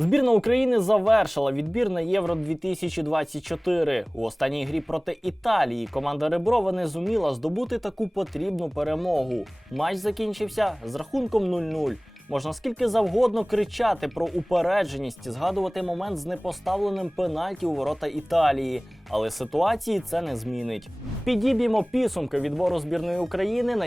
Збірна України завершила відбір на Євро 2024. У останній грі проти Італії команда Реброва не зуміла здобути таку потрібну перемогу. Матч закінчився з рахунком 0-0. Можна скільки завгодно кричати про упередженість, згадувати момент з непоставленим пенальті у ворота Італії, але ситуації це не змінить. Підіб'ємо підсумки відбору збірної України на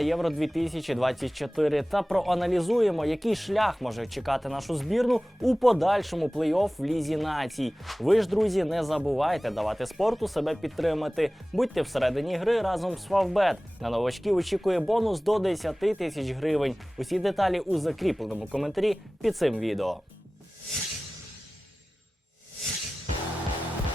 Євро 2024 та проаналізуємо, який шлях може чекати нашу збірну у подальшому плей-офф в лізі націй. Ви ж, друзі, не забувайте давати спорту себе підтримати. Будьте всередині гри разом з Фавбет. На новачків очікує бонус до 10 тисяч гривень. Усі деталі у закріпленому коментарі під цим відео.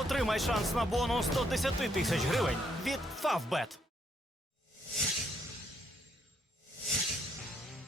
Отримай шанс на бонус 110 тисяч гривень від Favbet.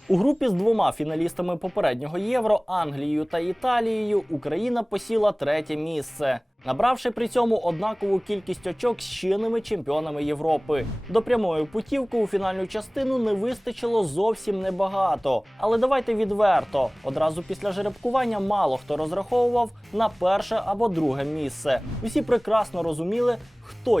У групі з двома фіналістами попереднього євро Англією та Італією Україна посіла третє місце, набравши при цьому однакову кількість очок з чинними чемпіонами Європи. До прямої путівки у фінальну частину не вистачило зовсім небагато. Але давайте відверто: одразу після жеребкування мало хто розраховував на перше або друге місце. Усі прекрасно розуміли, хто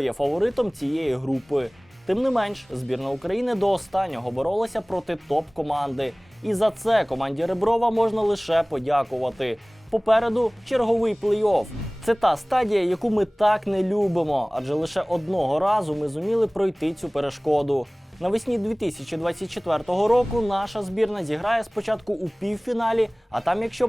є фаворитом цієї групи. Тим не менш, збірна України до останнього боролася проти топ-команди. І за це команді Реброва можна лише подякувати. Попереду черговий плей-офф. Це та стадія, яку ми так не любимо, адже лише одного разу ми зуміли пройти цю перешкоду. Навесні 2024 року наша збірна зіграє спочатку у півфіналі, а там, якщо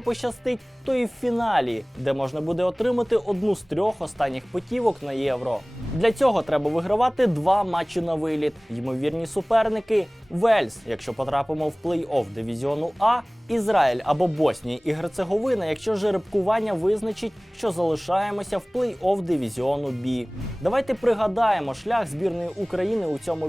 пощастить, то і в фіналі, де можна буде отримати одну з трьох останніх путівок на євро. Для цього треба вигравати два матчі на виліт. Ймовірні суперники Вельс, якщо потрапимо в плей-офф дивізіону А, Ізраїль або Боснія і Герцеговина, якщо жеребкування визначить, що залишаємося в плей-офф дивізіону Б. Давайте пригадаємо шлях збірної України у цьому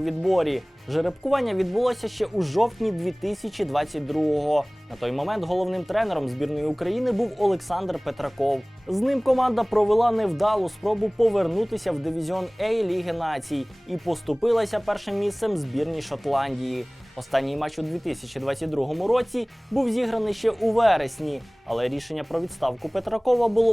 відборі. Жеребкування відбулося ще у жовтні 2022-го. На той момент головним тренером збірної України був Олександр Петраков. З ним команда провела невдалу спробу повернутися в дивізіон А Ліги Націй і поступилася першим місцем збірній Шотландії. Останній матч у 2022 році був зіграний ще у вересні, але рішення про відставку Петракова було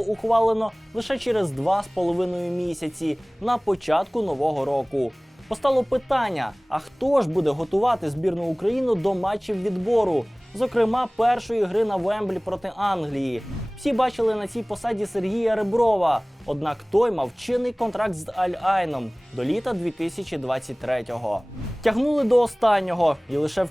ухвалено лише через два з половиною місяці на початку нового року. Постало питання: а хто ж буде готувати збірну Україну до матчів відбору? Зокрема, першої гри на Вемблі проти Англії. Всі бачили на цій посаді Сергія Реброва. Однак той мав чинний контракт з Аль-Айном до літа 2023-го. Тягнули до останнього, і лише в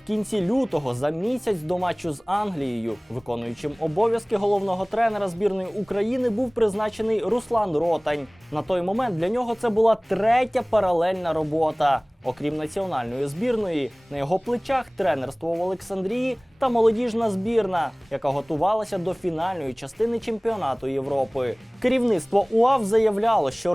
кінці лютого, за місяць до матчу з Англією, виконуючим обов'язки головного тренера збірної України, був призначений Руслан Ротань. На той момент для нього це була третя паралельна робота. Окрім національної збірної, на його плечах тренерство в Олександрії та молодіжна збірна, яка готувалася до фінальної частини чемпіонату Європи. Керівництво УАВ заявляло, що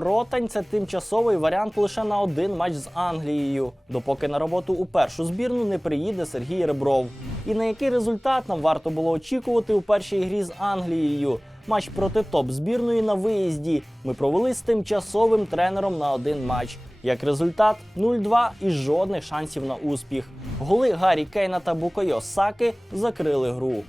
Ротань це тимчасовий варіант лише на один матч з Англією, допоки на роботу у першу збірну не приїде Сергій Ребров. І на який результат нам варто було очікувати у першій грі з Англією? Матч проти топ збірної на виїзді ми провели з тимчасовим тренером на один матч. Як результат 0-2 і жодних шансів на успіх. Голи Гаррі Кейна та Букойо Саки закрили гру.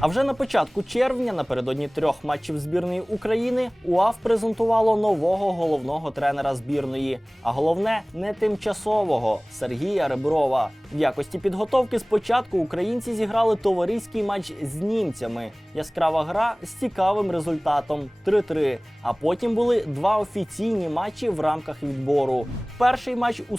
А вже на початку червня, напередодні трьох матчів збірної України, УАФ презентувало нового головного тренера збірної, а головне не тимчасового Сергія Реброва. В якості підготовки спочатку українці зіграли товариський матч з німцями. Яскрава гра з цікавим результатом 3-3. А потім були два офіційні матчі в рамках відбору. Перший матч у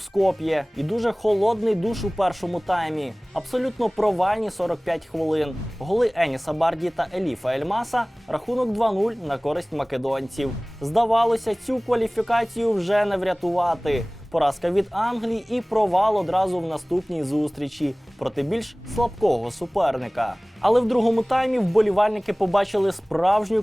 Скоп'є і дуже холодний душ у першому таймі. Абсолютно провальні 45 хвилин. Голи Еніса Барді та Еліфа Ельмаса. Рахунок 2-0 на користь македонців. Здавалося, цю кваліфікацію вже не врятувати. Поразка від Англії і провал одразу в наступній зустрічі проти більш слабкого суперника. Але в другому таймі вболівальники побачили справжню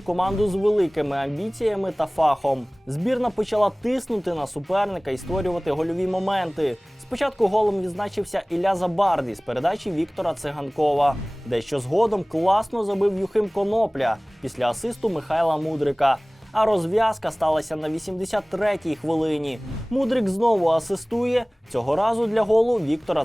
команду з великими амбіціями та фахом. Збірна почала тиснути на суперника і створювати гольові моменти. Спочатку голом відзначився Ілля Забарді з передачі Віктора Циганкова, дещо згодом класно забив Юхим Конопля після асисту Михайла Мудрика. А розв'язка сталася на 83-й хвилині. Мудрик знову асистує цього разу для голу Віктора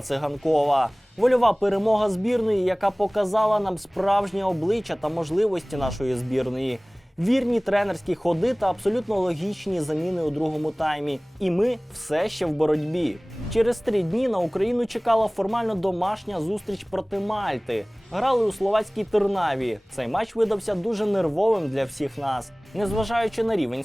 Циганкова. Вольова перемога збірної, яка показала нам справжнє обличчя та можливості нашої збірної. Вірні тренерські ходи та абсолютно логічні заміни у другому таймі. І ми все ще в боротьбі. Через три дні на Україну чекала формально домашня зустріч проти Мальти. Грали у словацькій Тернаві. Цей матч видався дуже нервовим для всіх нас. Незважаючи на рівень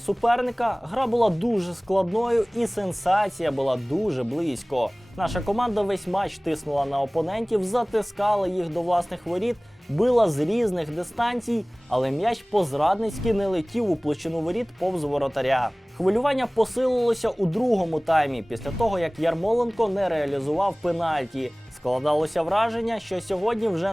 суперника, гра була дуже складною і сенсація була дуже близько. Наша команда весь матч тиснула на опонентів, затискала їх до власних воріт, била з різних дистанцій, але м'яч по-зрадницьки не летів у площину воріт повз воротаря. Хвилювання посилилося у другому таймі після того, як Ярмоленко не реалізував пенальті. Складалося враження, що сьогодні вже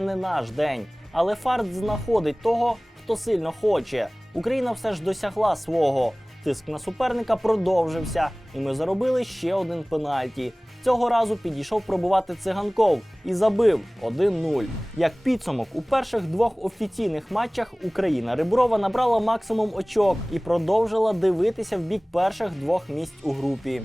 не наш день. Але фарт знаходить того, хто сильно хоче. Україна все ж досягла свого. Тиск на суперника продовжився, і ми заробили ще один пенальті. Цього разу підійшов пробувати циганков і забив 1-0. Як підсумок, у перших двох офіційних матчах Україна Реброва набрала максимум очок і продовжила дивитися в бік перших двох місць у групі.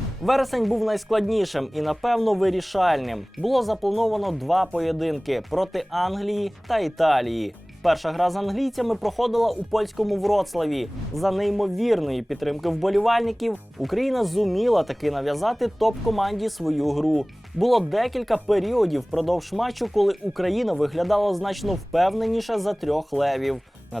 Вересень був найскладнішим і, напевно, вирішальним. Було заплановано два поєдинки проти Англії та Італії. Перша гра з англійцями проходила у польському Вроцлаві. За неймовірної підтримки вболівальників Україна зуміла таки нав'язати топ-команді свою гру. Було декілька періодів впродовж матчу, коли Україна виглядала значно впевненіше за трьох левів. На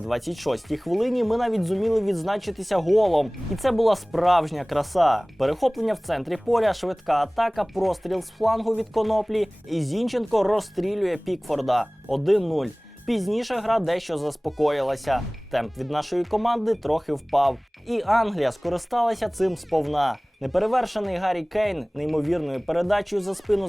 26-й хвилині ми навіть зуміли відзначитися голом, і це була справжня краса. Перехоплення в центрі поля, швидка атака, простріл з флангу від коноплі, і Зінченко розстрілює Пікфорда 1-0. Пізніше гра дещо заспокоїлася. Темп від нашої команди трохи впав. І Англія скористалася цим сповна. Неперевершений Гаррі Кейн неймовірною передачею за спину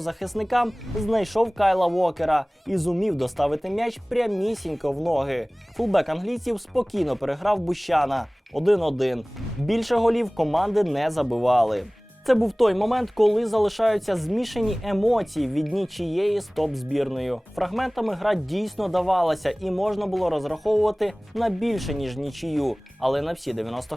захисникам знайшов Кайла Вокера і зумів доставити м'яч прямісінько в ноги. Фулбек англійців спокійно переграв Бущана 1-1. Більше голів команди не забивали. Це був той момент, коли залишаються змішані емоції від нічієї з топ-збірною. Фрагментами гра дійсно давалася і можна було розраховувати на більше ніж нічию. Але на всі 90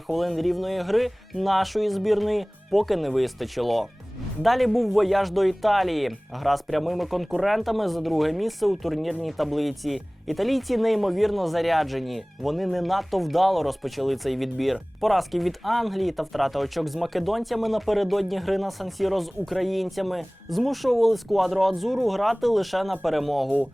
хвилин рівної гри нашої збірної поки не вистачило. Далі був вояж до Італії. Гра з прямими конкурентами за друге місце у турнірній таблиці. Італійці неймовірно заряджені. Вони не надто вдало розпочали цей відбір. Поразки від Англії та втрата очок з македонцями напередодні гри на Сан-Сіро з українцями змушували сквадру Адзуру грати лише на перемогу.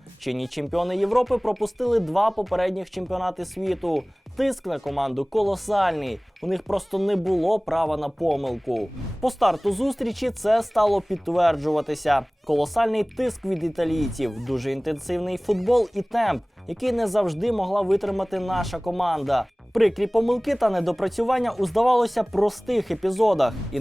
Чинні чемпіони Європи пропустили два попередніх чемпіонати світу. Тиск на команду колосальний. У них просто не було права на помилку. По старту зустрічі це стало підтверджуватися. Колосальний тиск від італійців, дуже інтенсивний футбол і темп, який не завжди могла витримати наша команда. Прикрі помилки та недопрацювання у здавалося простих епізодах, і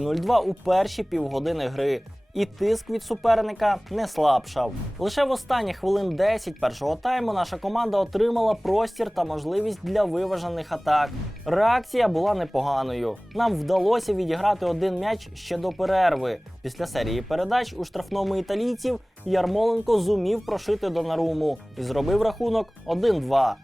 0-2 у перші півгодини гри. І тиск від суперника не слабшав. Лише в останні хвилин 10 першого тайму наша команда отримала простір та можливість для виважених атак. Реакція була непоганою. Нам вдалося відіграти один м'яч ще до перерви. Після серії передач у штрафному італійців Ярмоленко зумів прошити Донаруму і зробив рахунок 1-2.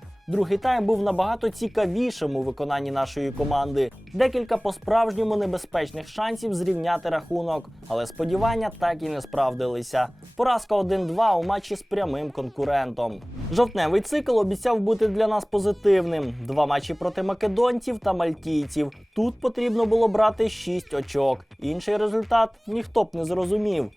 Другий тайм був набагато цікавішим у виконанні нашої команди. Декілька по-справжньому небезпечних шансів зрівняти рахунок, але сподівання так і не справдилися. Поразка 1-2 у матчі з прямим конкурентом. Жовтневий цикл обіцяв бути для нас позитивним: два матчі проти македонців та мальтійців. Тут потрібно було брати 6 очок. Інший результат ніхто б не зрозумів.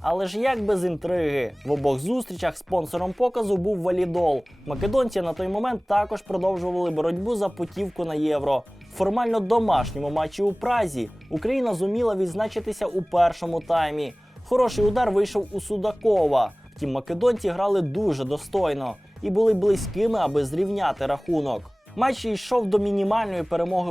Але ж як без інтриги? В обох зустрічах спонсором показу був валідол. Македонці на той момент також продовжували боротьбу за путівку на євро. Формально домашньому матчі у Празі Україна зуміла відзначитися у першому таймі. Хороший удар вийшов у Судакова. Втім, македонці грали дуже достойно і були близькими, аби зрівняти рахунок. Матч йшов до мінімальної перемоги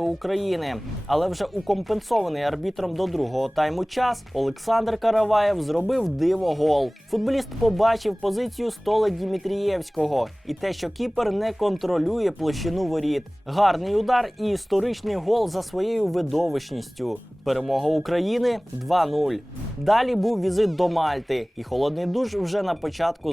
України, але вже у компенсований арбітром до другого тайму час Олександр Караваєв зробив диво гол. Футболіст побачив позицію стола Дімітрієвського і те, що кіпер не контролює площину воріт. Гарний удар і історичний гол за своєю видовищністю. Перемога України 2-0. Далі був візит до Мальти, і холодний душ вже на початку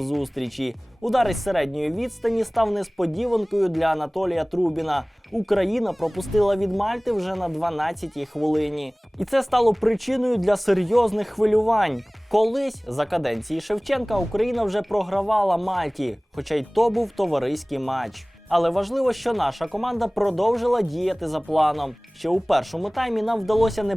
зустрічі. Удар із середньої відстані став несподіванкою для Анатолія Трубіна. Україна пропустила від Мальти вже на 12-й хвилині. І це стало причиною для серйозних хвилювань. Колись за каденції Шевченка Україна вже програвала Мальті, хоча й то був товариський матч. Але важливо, що наша команда продовжила діяти за планом. Ще у першому таймі нам вдалося не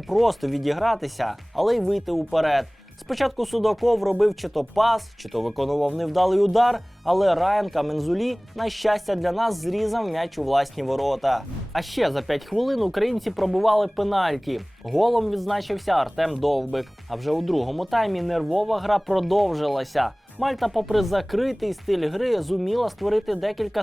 просто відігратися, але й вийти уперед. Спочатку Судаков робив чи то пас, чи то виконував невдалий удар, але Райан Камензулі, на щастя для нас, зрізав м'яч у власні ворота. А ще за 5 хвилин українці пробували пенальті. Голом відзначився Артем Довбик. А вже у другому таймі нервова гра продовжилася. Мальта, попри закритий стиль гри, зуміла створити декілька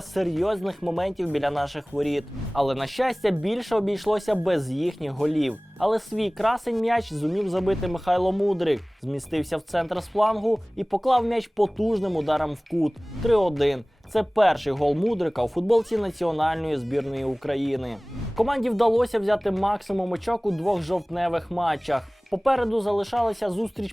серйозних моментів біля наших воріт. Але на щастя, більше обійшлося без їхніх голів. Але свій красень м'яч зумів забити Михайло Мудрик, змістився в центр з флангу і поклав м'яч потужним ударом в кут 3-1. Це перший гол Мудрика у футболці національної збірної України. Команді вдалося взяти максимум очок у двох жовтневих матчах. Попереду залишалася зустріч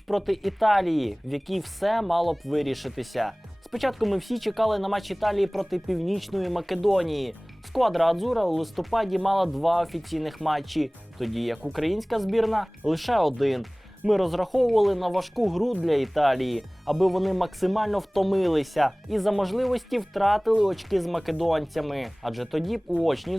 проти Італії, в якій все мало б вирішитися. Спочатку ми всі чекали на матч Італії проти Північної Македонії. Сквадра Адзура у листопаді мала два офіційних матчі, тоді як українська збірна лише один. Ми розраховували на важку гру для Італії, аби вони максимально втомилися і за можливості втратили очки з македонцями. Адже тоді у очній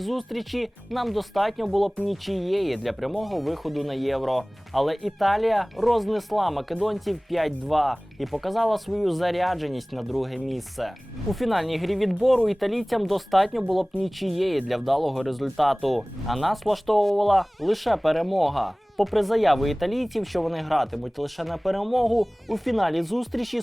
зустрічі нам достатньо було б нічиєї для прямого виходу на євро. Але Італія рознесла македонців 5-2 і показала свою зарядженість на друге місце. У фінальній грі відбору італійцям достатньо було б нічиєї для вдалого результату, а нас влаштовувала лише перемога. Попри заяви італійців, що вони гратимуть лише на перемогу, у фіналі зустрічі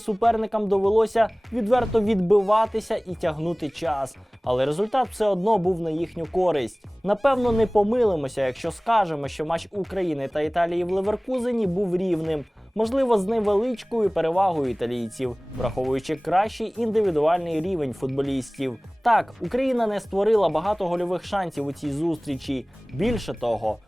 суперникам довелося відверто відбиватися і тягнути час. Але результат все одно був на їхню користь. Напевно, не помилимося, якщо скажемо, що матч України та Італії в Леверкузені був рівним. Можливо, з невеличкою перевагою італійців, враховуючи кращий індивідуальний рівень футболістів. Так, Україна не створила багато гольових шансів у цій зустрічі. Більше того,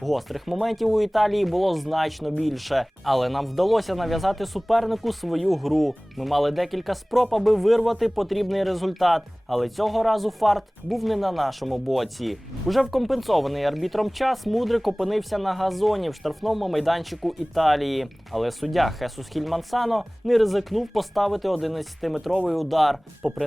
гострих моментів у Італії було значно більше, але нам вдалося нав'язати супернику свою гру. Ми мали декілька спроб, аби вирвати потрібний результат, але цього разу фарт був не на нашому боці. Уже в компенсований арбітром час Мудрик опинився на газоні в штрафному майданчику Італії. Але суддя Хесус Хільмансано не ризикнув поставити 11-метровий удар, попри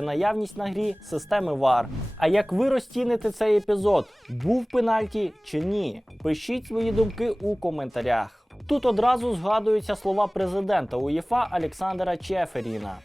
наявність на грі системи ВАР. А як ви розціните цей епізод? Був пенальті чи ні? Пишіть свої думки у коментарях. Тут одразу згадуються слова президента УЄФА Олександра Чеферіна.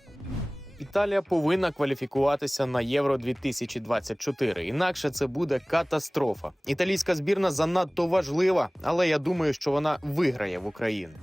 Італія повинна кваліфікуватися на Євро 2024, інакше це буде катастрофа. Італійська збірна занадто важлива, але я думаю, що вона виграє в Україні.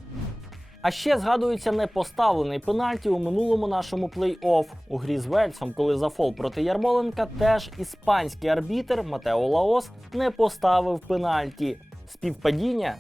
А ще згадується непоставлений пенальті у минулому нашому плей-офф у грі з Вельсом, коли за фол проти Ярмоленка теж іспанський арбітер Матео Лаос не поставив пенальті. Співпадіння?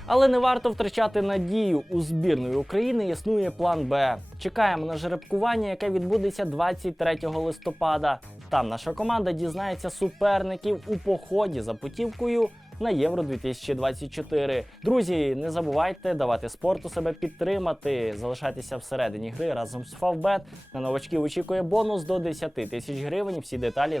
Але не варто втрачати надію. У збірної України існує план Б. Чекаємо на жеребкування, яке відбудеться 23 листопада. Там наша команда дізнається суперників у поході за путівкою на Євро 2024. Друзі, не забувайте давати спорту себе підтримати. Залишайтеся всередині гри разом з Фавбет. На новачків очікує бонус до 10 тисяч гривень. Всі деталі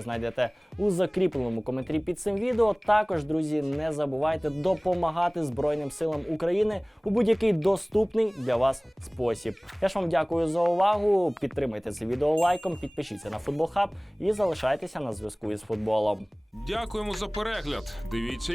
знайдете у закріпленому коментарі під цим відео. Також, друзі, не забувайте допомагати Збройним силам України у будь-який доступний для вас спосіб. Я ж вам дякую за увагу. Підтримайте це відео лайком, підпишіться на Футбол Хаб і залишайтеся на зв'язку із футболом. Дякуємо за перегляд. Дивіться